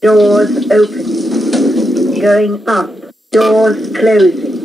Doors open. Going up. Doors closing.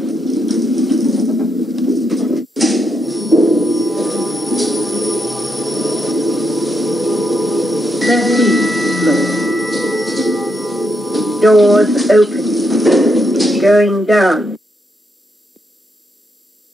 Thirteenth floor. Doors open. Going down.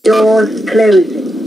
Doors closing.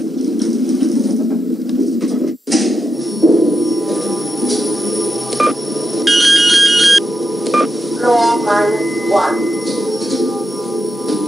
Minus one.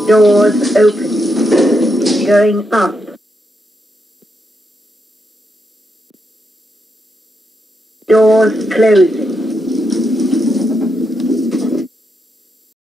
Doors open. Going up. Doors closing.